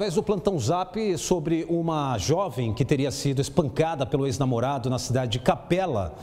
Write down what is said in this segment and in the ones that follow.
Através do plantão Zap sobre uma jovem que teria sido espancada pelo ex-namorado na cidade de Capela.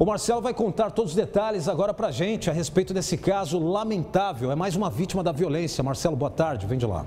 O Marcelo vai contar todos os detalhes agora pra gente a respeito desse caso lamentável. É mais uma vítima da violência. Marcelo, boa tarde, vem de lá.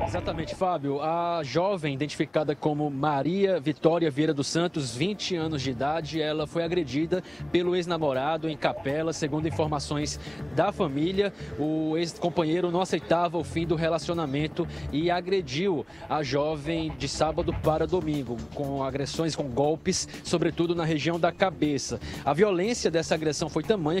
Exatamente, Fábio. A jovem, identificada como Maria Vitória Vieira dos Santos, 20 anos de idade, ela foi agredida pelo ex-namorado em Capela, segundo informações da família. O ex-companheiro não aceitava o fim do relacionamento e agrediu a jovem de sábado para domingo, com agressões, com golpes, sobretudo na região da cabeça. A violência dessa agressão foi tamanha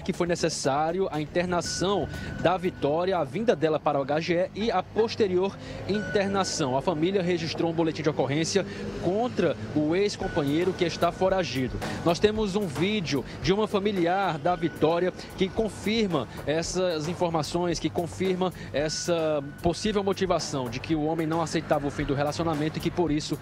que foi necessário a internação da Vitória, a vinda dela para o HGE e a posterior internação. A família registrou um boletim de ocorrência contra o ex-companheiro que está foragido. Nós temos um vídeo de uma familiar da Vitória que confirma essas informações, que confirma essa possível motivação de que o homem não aceitava o fim do relacionamento e que por isso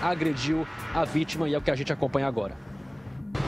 agrediu a vítima e é o que a gente acompanha agora.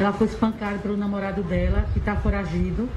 Ela foi espancada pelo namorado dela, que está foragido.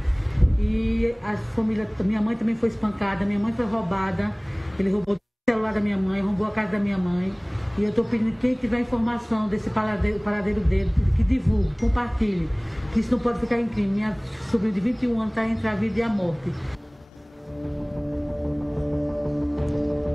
E a família, minha mãe também foi espancada, minha mãe foi roubada. Ele roubou celular da minha mãe, roubou a casa da minha mãe. E eu estou pedindo quem tiver informação desse paradeiro, paradeiro dele, que divulgue, compartilhe. Que isso não pode ficar em crime. Minha sobrinha de 21 anos está entre a vida e a morte.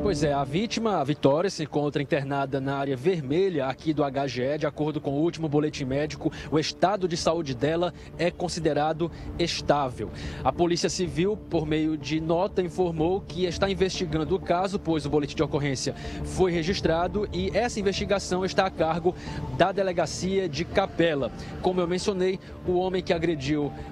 Pois é, a vítima, a Vitória, se encontra internada na área vermelha aqui do HGE. De acordo com o último boletim médico, o estado de saúde dela é considerado estável. A Polícia Civil, por meio de nota, informou que está investigando o caso, pois o boletim de ocorrência foi registrado e essa investigação está a cargo da delegacia de Capela. Como eu mencionei, o homem que agrediu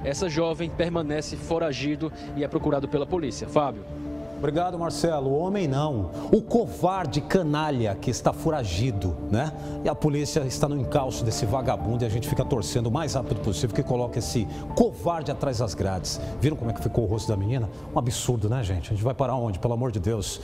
essa jovem permanece foragido e é procurado pela polícia. Fábio. Obrigado, Marcelo. O homem não. O covarde canalha que está foragido, né? E a polícia está no encalço desse vagabundo e a gente fica torcendo o mais rápido possível que coloque esse covarde atrás das grades. Viram como é que ficou o rosto da menina? Um absurdo, né, gente? A gente vai parar onde? Pelo amor de Deus.